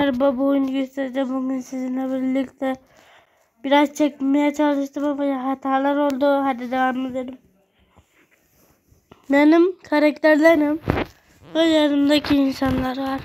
Merhaba bu oyunu göstereceğim bugün sizinle birlikte. Biraz çekmeye çalıştım ama hatalar oldu. Hadi devam edelim. Benim karakterlerim ve yanımdaki insanlar var.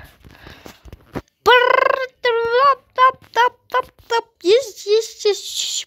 Tap tap tap tap tap yes yes yes.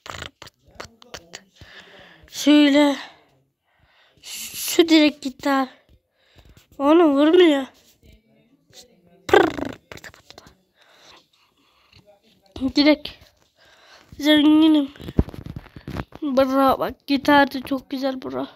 Şöyle şu direkt gitar. Onu vurmuyor. Pırr. Direkt zenginim. Bra bak gitar da çok güzel bra.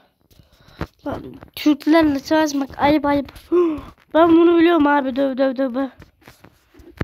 Lan Türklerle çalışmak ayıp ayıp. Ben bunu biliyorum abi döv döv döv.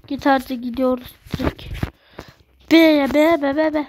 Gitarda gidiyoruz direkt. B'ye B B B B.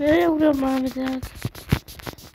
B'ye vuruyorum abi de.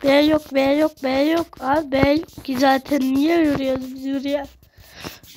B yok B yok B yok. Abi B yok ki zaten niye yürüyoruz biz yürüyor.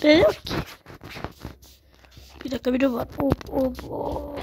B yok ki. Bir dakika biri var. Hop hop hop.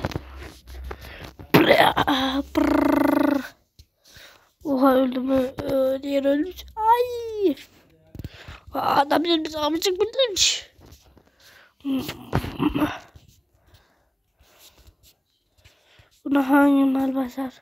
Oha öldü mü? Ee, Diğer ölmüş. Ay. Adam ölmüş. Amcık bildirmiş. Buna hangi mal basar?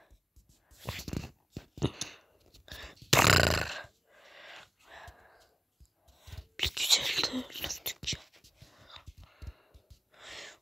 Bir güzel de öldürdük ya.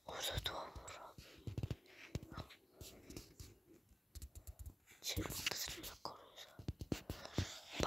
Orada duvar var abi.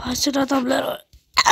Bazı adamlar.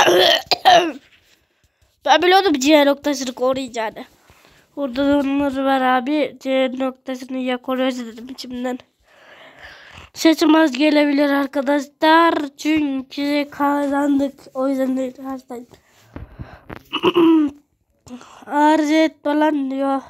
Ben biliyordum C noktasını koruyacağını. Orada da onları var abi. C noktasını ya koruyoruz dedim içimden. Sesim az gelebilir arkadaşlar. Çünkü kazandık. O yüzden de hastayım. Arz et falan diyor.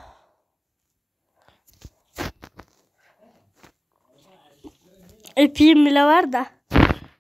Epeyim bile var da.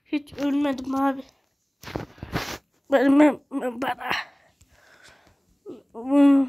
Hiç ölmedim abi. Benim bana. Hmm.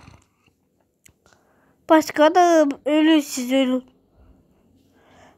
Başka da ölür siz ölün.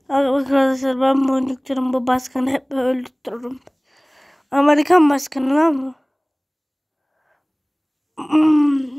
Arkadaşlar ben bu oyuncukların bu başkanı hep öldürürüm. Amerikan başkanı lan bu. Hmm.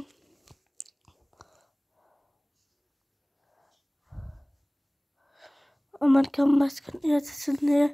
Amerikan başkanı yasasında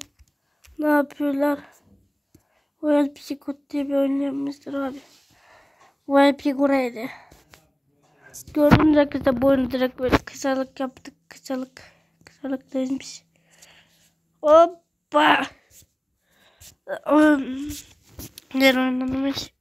ne yapıyorlar? Royal Psikot diye bir oyun yapmıştır abi. Royal Pigura'ydı. Gördüğünüz arkadaşlar bu oyunu direkt böyle kısalık yaptık. Kısalık. Kısalık değilmiş. Hoppa. Diğer oynanmış.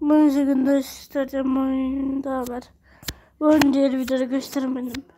Bunun şekilde göstereceğim oyun daha var. Bu oyunu diğer videoda gösteremedim.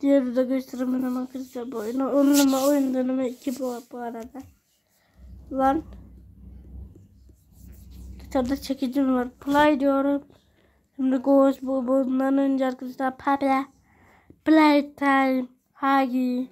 Diğer videoda gösteremedim arkadaşlar bu oyunu. Onunla oyun deneme 2 bu, bu arada. Lan. Dışarıda çekicim var. Play diyorum. Şimdi Ghost bu bundan önce arkadaşlar Pabla. Playtime. Hagi.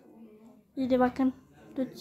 İyi bakın.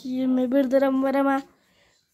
21 liram var ama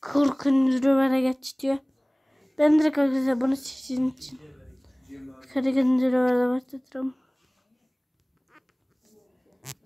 40 liraya geç diyor. Ben direkt arkadaşlar bunu sizin için 40 liraya başlatırım.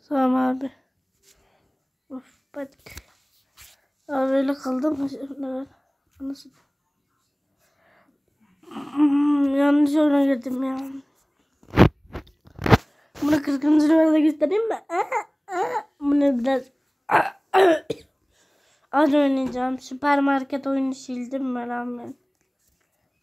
Tamam abi. Of bak. Abi öyle kaldım. Nasıl? Yanlış oyuna girdim ya. Bunu 40. lirada göstereyim mi? Bunu biraz az oynayacağım. Süpermarket oyunu sildim ben rağmen.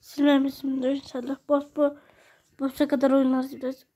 Silmemişimdir inşallah. Boş bu boşa kadar oynarız biraz.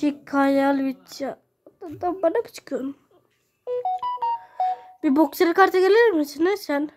Çık hayal bitya. Bana mı çıkıyorsun? Bir bokser kartı gelir misin ne sen?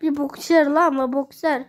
Bir bokser la ama bokser.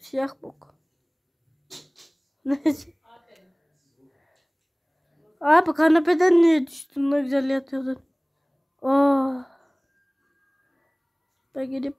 Siyah bok. Neyse. Abi kanepeden niye düştün ne güzel yatıyordun. Oh. Ben gidip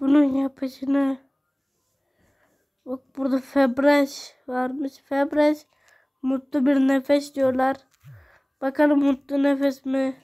bunun yapışını bak burada febreş varmış febreş mutlu bir nefes diyorlar bakalım mutlu nefes mi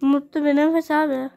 mutlu bir nefes abi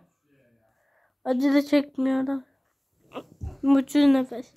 acı da çekmiyorlar mutsuz nefes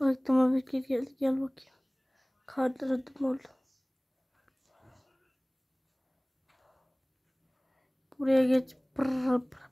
Aklıma bir fikir geldi. Gel bakayım. Kardırdım oldu. buraya geç. Brr, brr.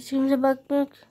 Şimdi bak bak.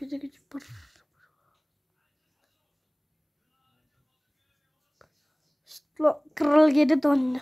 Bir de geç. Brr. Lo, kral geri döndü.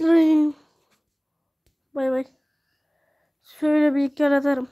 Vıy! Bay bay. Şöyle bir iki atarım.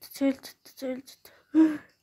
Çıl çıt çıl çıt.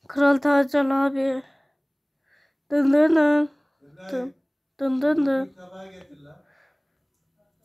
Kral Tacan abi. Dın dın dın. Dın dın dın dın.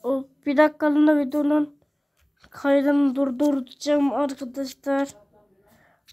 O bir dakikalığına videonun kaydını durduracağım arkadaşlar.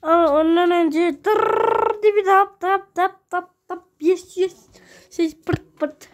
Ama ondan önce tırrrr diye bir tap tap tap tap tap yes yes ses pırt pırt.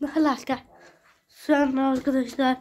Ne alaka? Sonra arkadaşlar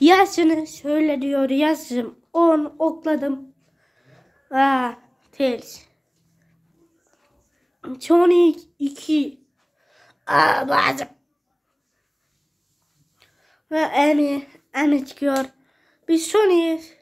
yaşını şöyle diyor yazım. 10 okladım. Aa, Tails. Sonic 2. Aa, bazı. Ve Amy, Amy çıkıyor. Biz Sonic'iz.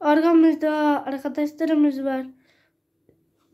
Arkamızda arkadaşlarımız var.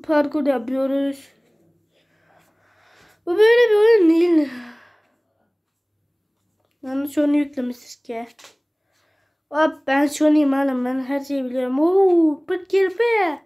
Parkur yapıyoruz. Bu böyle bir oyun değil. Yanlış onu yüklemişiz ki. Hop ben Sony'yim oğlum ben her şeyi biliyorum. Oo, bir kirpi.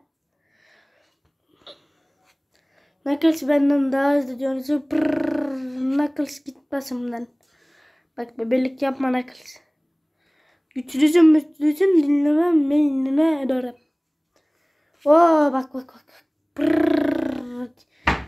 Knuckles benden daha hızlı diyorsunuz. Brrrr, Knuckles git başımdan. Bak bebelik yapma Knuckles. Güçlüsün müçlüsün dinlemem beynine ederim. Oo bak bak bak. Brrrr.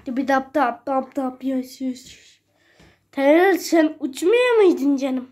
Bir dap dap dap dap yes yes. Tayyar sen uçmuyor muydun canım?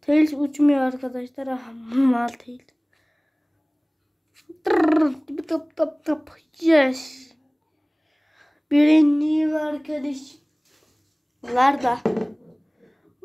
Tails uçmuyor arkadaşlar. Mal değil. Bir tap tap tap. Yes. Birinciyim arkadaş. Nerede?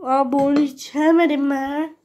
Abi onu hiç hemedim ben.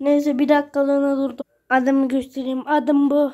Neyse bir dakikalığına durdum. Adımı göstereyim. Adım bu.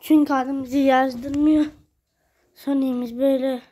Çünkü adım bizi yazdırmıyor. Sonuyumuz böyle.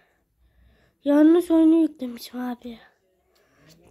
Yanlış oyunu yüklemişim abi.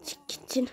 Çık gitsin.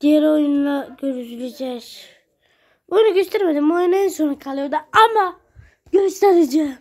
Diğer oyunla görüşeceğiz. Onu göstermedim. Oyun en sona kalıyordu ama göstereceğim.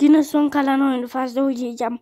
Yine son kalan oyunu fazla oynayacağım.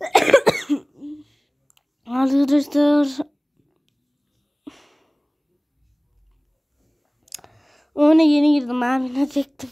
Arkadaşlar Oyuna yeni girdim abi ne teklif.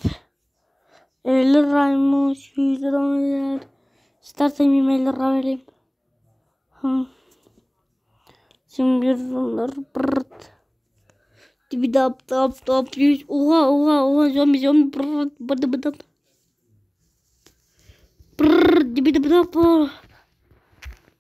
50 liraymış 100 lira mı İstersen 20 lira vereyim. Hı. Şimdi bunlar bırt. Dibi dap dap dap. Oha oha oha zombi zombi bırt bırt bırt. Brrr, dibi dibi dap.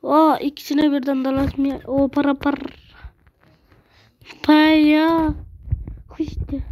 Aa ikisine birden dalaşmıyor. O para para. Para. Kuştu.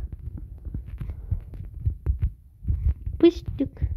Pıştık.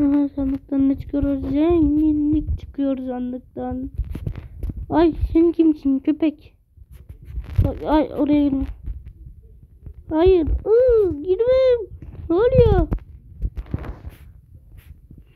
Aha sandıktan ne çıkıyoruz? Zenginlik çıkıyor sandıktan. Ay sen kimsin köpek? Ay, ay oraya girme. Hayır. Iı, girmem. Ne oluyor?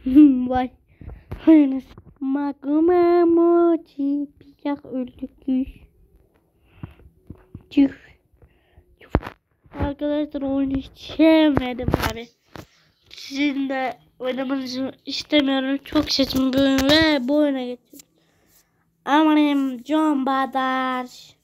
Vay. Hayır. Magma mochi pijak öldük. Tüh. Arkadaşlar oyunu hiç sevmedim abi. Sizin de oynamanızı istemiyorum. Çok seçim bir ve bu oyuna geçiyorum. Amanım John Badar.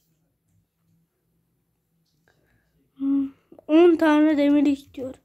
10 tane demir istiyor.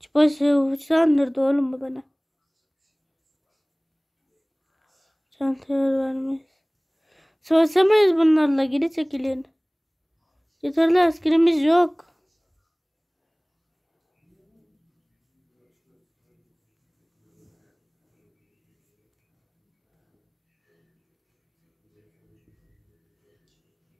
Çıpası sandırdı oğlum bu bana. Çantaya vermez. Savaşamayız bunlarla geri çekilin. Yeterli askerimiz yok.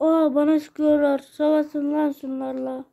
Aa bana sıkıyorlar. Savaşın lan şunlarla.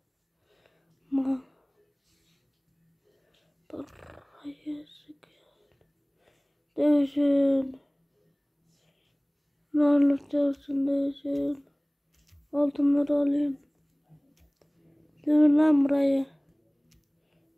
Ma. Parayı sıkıyor. Dövüşün. Ne olursa dövüşün. Altınları alayım. Dövün lan burayı.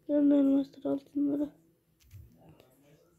De elmaslar altınları.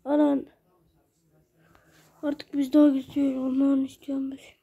Alan. Artık biz daha güçlüyüz. Ondan istiyorum ben.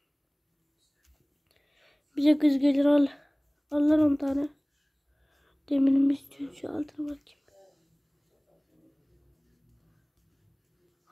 Bize kız gelir al. Alır on tane. Deminim istiyor şu altına bakayım.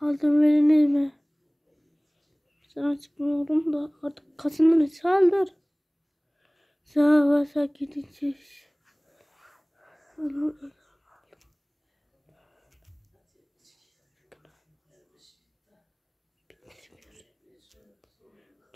Altın verilir mi? Sana çıkmıyorum da artık kasını saldır. Sağa sakin gideceğiz.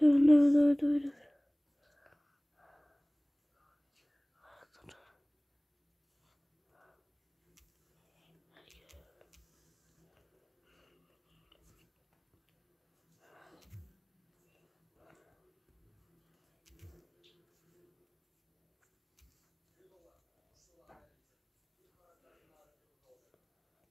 Dön dön dön dön.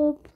Hop.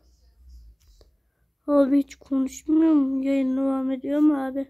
Abi hiç konuşmuyor mu? Yayın devam ediyor mu abi?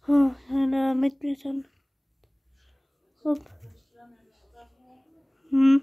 Ha, devam etmiyor sen. Hop. Hı.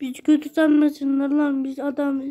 Biz kötü sanmasınlar lan biz adam.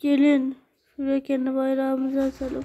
Gelin. Şuraya kendi bayrağımızı asalım.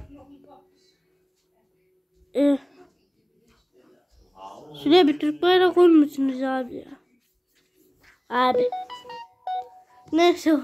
Eh. Şuraya bir Türk bayrağı koymuşsunuz abi ya. Abi. Neyse.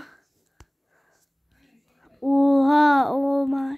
Oha, oh my.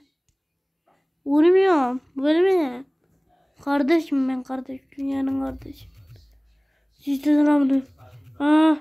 Vurmuyorum. Mi? Kardeşim ben kardeş. Dünyanın kardeşi. Siz de selamlı. Ha.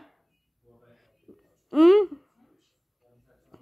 Hı?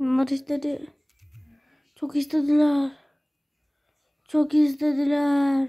Onlar istedi. Çok istediler. Çok istediler.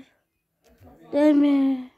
Değil mi?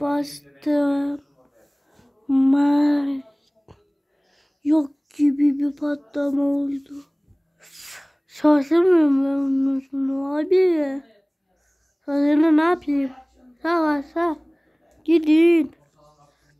Bastım. Mar. Yok gibi bir patlama oldu. Şaşırmıyorum ben ondan sonra abi. Şaşırma ne yapayım? Sağ var sağ. Gidin.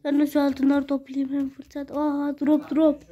Ben de şu altınları toplayayım hem fırsat. Aha drop drop.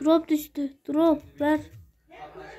Drop düştü. Drop ver.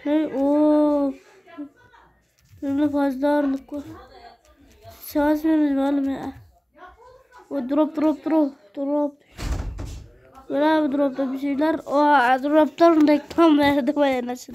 Ne? Of. Benim fazla ağırlık var. Savaşmıyoruz oğlum ya. O drop drop drop. Drop. Ver abi dropta bir şeyler. O droptan reklam verdi bana nasıl.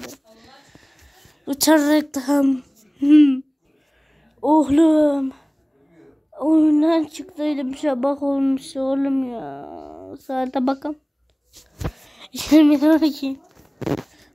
Uçar reklam. Hmm. Oğlum. Oyundan çıktıydım sabah olmuş oğlum ya. Saate bakalım. 20 12.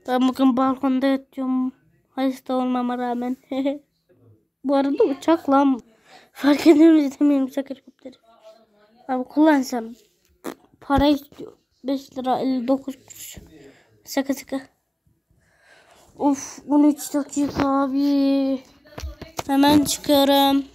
Ben bugün balkonda yatıyorum. Hasta olmama rağmen. Bu arada uçak lan. Fark ediyorum istemiyorum uçak helikopteri. Abi kullansam. Para istiyor. 5 lira 59 kuruş. Şaka şaka. Of 13 dakika abi. Hemen çıkıyorum.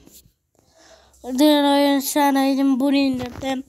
Diğer oyun sanayim bunu indirdim.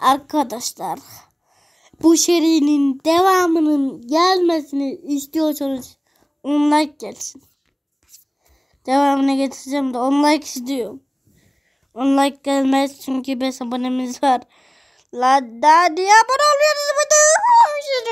Arkadaşlar bu serinin devamının gelmesini istiyorsanız 10 like gelsin. Devamını getireceğim de 10 like istiyorum. 10 like gelmez çünkü 5 abonemiz var. La daha niye abone oluyorsunuz?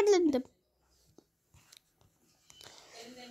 Üzüldüm.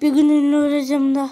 Bir gün ünlü da.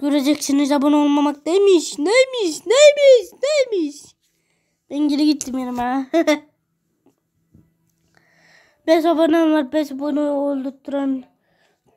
Göreceksiniz abone olmamak neymiş, neymiş, neymiş, neymiş. Ben geri gittim yanıma. 5 abonem var. 5 abone oldurtturan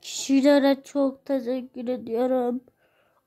kişilere çok teşekkür ediyorum.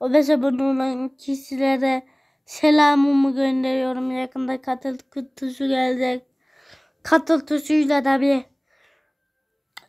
O 5 abone olan kişilere selamımı gönderiyorum. Yakında katıl kutusu gelecek. Katıl tuşuyla tabi.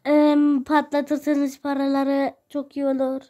Ee, patlatırsanız paraları çok iyi olur.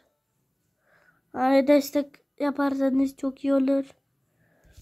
Hani destek yaparsanız çok iyi olur.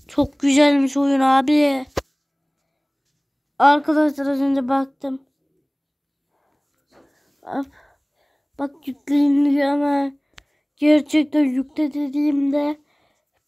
Çok güzelmiş oyun abi. Arkadaşlar az önce baktım. Bak yükleniyor ama gerçekten yükle dediğimde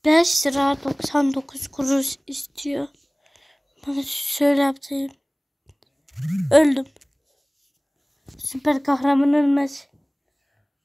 5 lira 99 kuruş istiyor. Ben şöyle yapayım. Öldüm. Süper kahraman ölmez.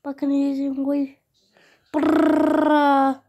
Bakın yüzüm koy. Brrrra.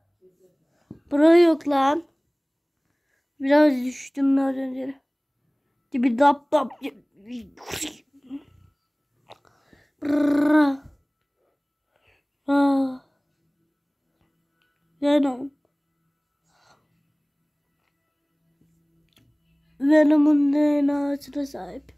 Bura yok lan. Biraz düştüm az önce. Bir dap dap. Brrrr. Ah. Venom. Venom'un DNA'sına sahip.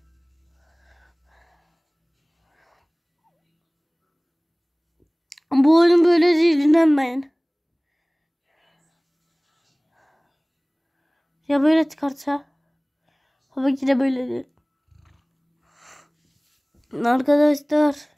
Bu oyun böyle değil inanmayın. Ya böyle çıkarsa? Tabii ki böyle değil. Arkadaşlar.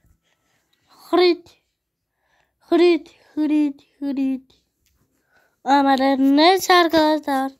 Hrit. Hrit. Hrit. Hrit. Ama neyse arkadaşlar.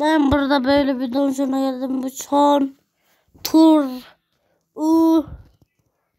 Ben burada böyle bir donjona geldim. Bu son tur. Uh.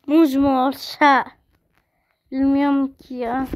Muz mu olsa? Bilmiyorum ki ya.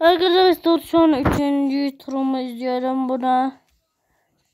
Arkadaşlar son üçüncü turumu izliyorum buna.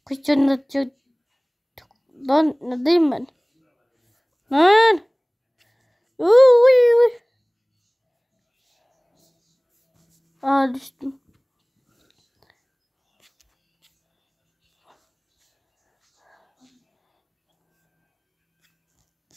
Kışın çok... Lan ne diyeyim ben? Lan! Uy uy uy. Aa düştüm.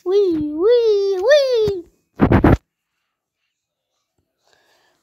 Uy uy uy.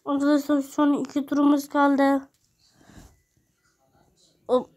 Arkadaşlar son iki turumuz kaldı. O-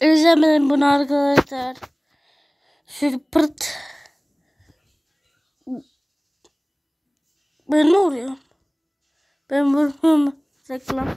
İzlemeyin bunu arkadaşlar. Şöyle. Ben ne oluyorum? Ben vuruyorum. Reklam.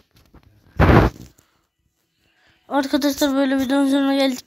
Arkadaşlar böyle videonun sonuna geldik.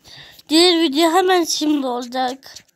Diğer video hemen şimdi olacak.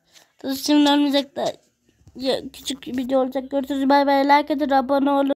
Şimdi ya, küçük bir video olacak. Görüşürüz. Bay bay. Like edin. Abone olun.